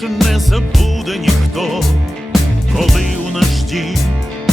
більше не забуде ніхто, коли у наш дім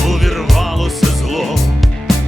увірвалося зло,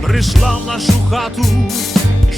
прийшла в нашу хату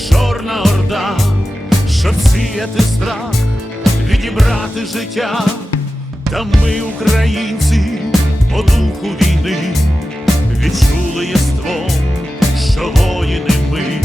чорна орда, щоб сіяти страх, відібрати життя. Та ми, українці, по духу війни, відчули єством, що воїни ми,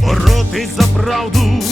боротись за правду,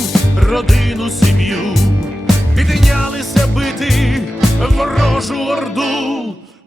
родину, сім'ю,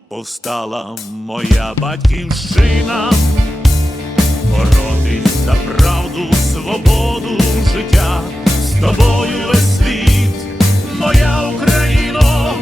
повстала моя батьківщина, боротись за правду, свободу, життя, з тобою весь світ, моя Україно,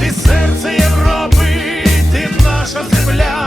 ти серце Європи, ти наша земля,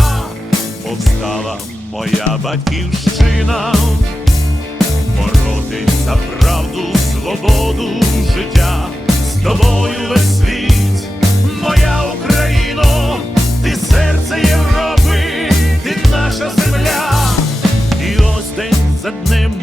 повстала моя батьківщина, боротись за правду, свободу, життя, з тобою весь світ,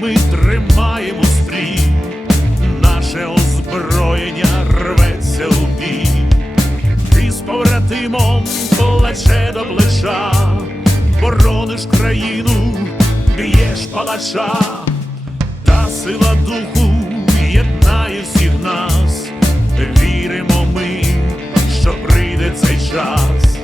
ми тримаємо стрій, наше озброєння рветься у бій, ти з побратимом плече до плеча, борониш країну, б'єш палача, та сила духу єднає всіх нас, віримо ми, що прийде цей час,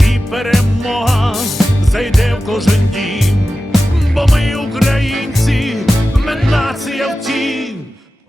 і перемога зайде в кожен дім,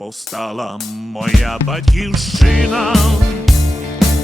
повстала моя батьківщина,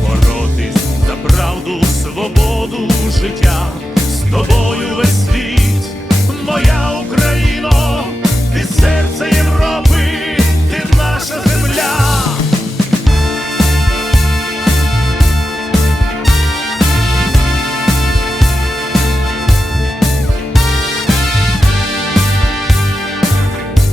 боротись за правду, свободу, життя, з тобою весь світ, моя Україно,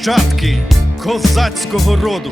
нащадки козацького роду,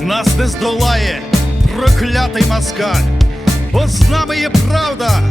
нас не здолає проклятий москаль, бо з нами є правда,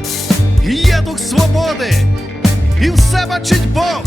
є дух свободи, і все бачить Бог,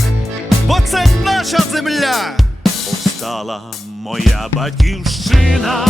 бо це наша земля. Повстала моя батьківщина,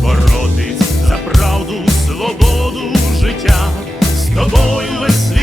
боротись за правду, свободу, життя, з тобою весь світ,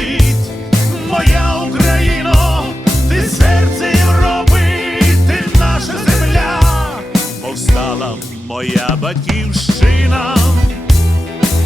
повстала моя батьківщина,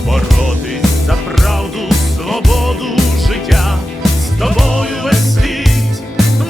боротись за правду, свободу, життя, з тобою весь світ,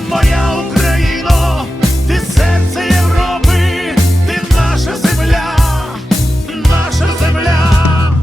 моя Україно, ти серце Європи, ти наша земля, наша земля.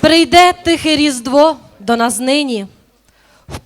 Прийде тихе різдво до нас нині,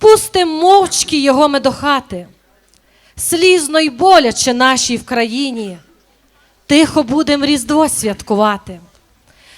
впустим мовчки його ми до хати, слізно й боляче нашій в країні, тихо будем Різдво святкувати.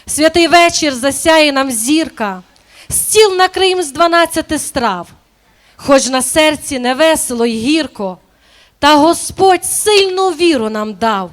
Святий вечір засяє нам зірка, стіл накриєм з дванадцяти страв, хоч на серці не весело й гірко, та Господь сильну віру нам дав.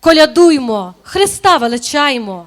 Колядуймо, Христа величаймо,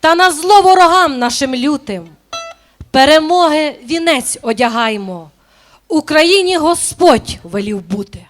та на зло ворогам нашим лютим. Перемоги вінець одягаймо. Україні Господь велів бути.